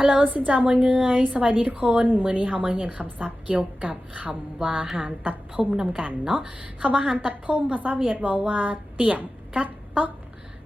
ฮัลโหลสินจามวยเงยสวัสดีทุกคนมื้อนี้เฮามาเรียนคำศัพท์เกี่ยวกับคำว่าหารตัดผมนำกันเนาะคำว่าหารตัดผมภาษาเวียดว่าว่า เตี่ยมกัดตอก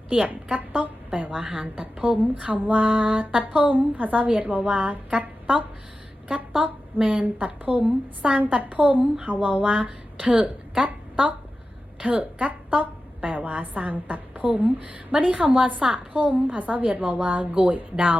เตี่ยมกัดตอกแปลว่าหารตัดผมคำว่า ตัดผมภาษาเวียดว่าว่า กัดตอกกัดตอกแมนตัดผม สร้างตัดผมเฮาว่าว่า เถอะกัดตอกเถอะกัดตอก ว่าสร้างตัดผมบัดนี้คำว่าสระผมภาษาเวียดว่าว่าโกยเดา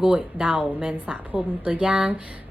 โกยเดาแมนสระผมตัวอย่าง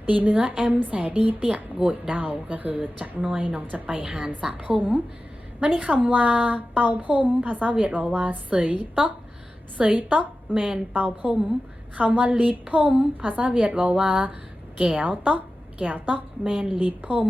ตีเนื้อแอมแสดีเตี่ยมโกยเดาก็คือจักน้อยน้องจะไปหานสระผมบัดนี้คำว่าเป่าผมภาษาเวียดว่าว่าเสยต๊อกเสยต๊อกแมนเป่าผมคำว่าลีดผมภาษาเวียดว่าว่าแก้วต๊อกแก้วต๊อกแมนลีดผม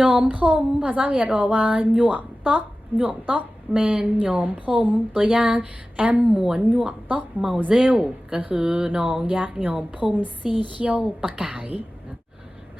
ย้อมผมภาษาเวียดว่าว่าหยวมตอก หยวมตอกแมนย้อมผมตัวอย่างแอมหมวนหยวมตอกเมาเซลก็คือน้องยักษ์ย้อมผมสีเขียวประกาย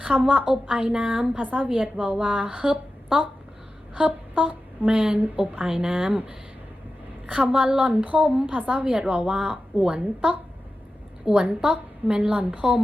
คำว่าอบไอน้ำภาษาเวียดว่าว่าเฮิบตอกเฮิบตอกแมนอบไอน้ำคำว่าหล่อนผมภาษาเวียดว่าว่าอวนตอกอวนตอกแมนหล่อนผม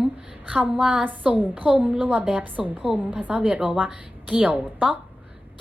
คำว่าส่งผมหรือว่าแบบส่งผมภาษาเวียดว่าว่าเกี่ยวตอก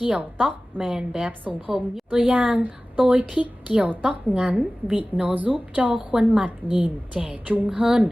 เกี่ยวต๊อกแมนแบบส่งผม ตัวอย่างโดยที่เกี่ยวต๊อกงั้นวิโนรูปจอควรหมัดยินแจจุงเฮิน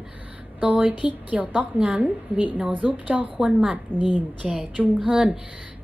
โดยที่เกี่ยวตอกงั้นวิโนรูปจอควรหมัดยินแจจุงเฮิน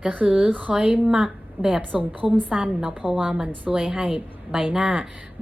ก็คือคอยมักแบบส่งผมสั้นเนาะเพราะว่ามันช่วยให้ใบหน้า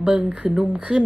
เบิงคือนุ่มขึ้น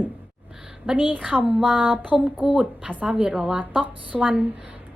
บัดนี้คำว่าผมกูด ภาษาเวียดว่าว่าตอกสวน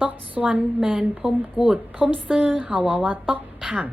ตอกสวนแมนผมกูดผมซื้อเฮาว่าว่าตอก ถัง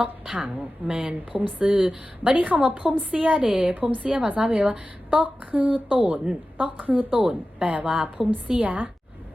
ตอกถังแมนพมซื้อบัดนี้คำว่าพมเสียเดพมเสียภาษาเวียว่าตอกคือโตนตอกคือโตนแปลว่าพมเสีย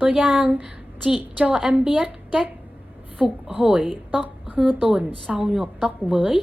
ตัวอย่างจิโจแอมเบียดแก๊กฝึกโหยตอกคือโตนเศร้าหยบตอกเวย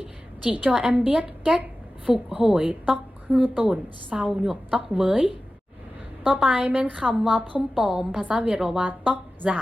จิโจแอมเบียดแก๊กฝึกโหยตอกคือโตนเศร้าหยบตอกเวยต่อไปแม่นคำว่าพมปลอม ภาษาเวียดว่าว่าตอกหา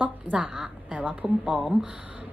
ตอกหาแปลว่าพมปลอม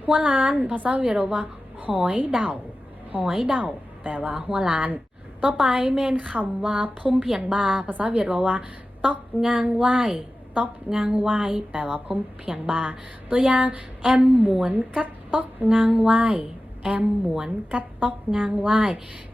หัวล้าน ภาษาเวียดว่าหอยเดาหอยเดาแปลว่าหัวล้าน ต่อไปแม่นคำว่าพมเพียงบา ภาษาเวียดว่าว่าตอกงางไหวตอกงางไหวแปลว่าพมเพียงบา ตัวอย่างแอมหมวนกัดตอกงางไหว แอมหมวนกัดตอกงางไหว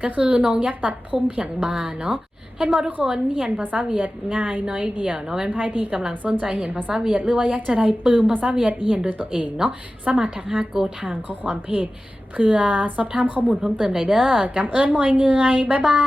ก็คือน้องยักษ์ตัดพมเพียงบาเนาะเห็นบอทุกคนเรียนภาษาเวียดง่ายน้อยเดียวเนาะเป็นไพ่ที่กำลังสนใจเรียนภาษาเวียดหรือว่ายักจะได้ปืมภาษาเวียดเรียนโดยตัวเองเนาะสามารถทักหาโกทางข้อความเพจเพื่อสอบถามข้อมูลเพิ่มเติมไดเด้อกำเอิญมอยเงยบายบา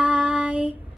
ย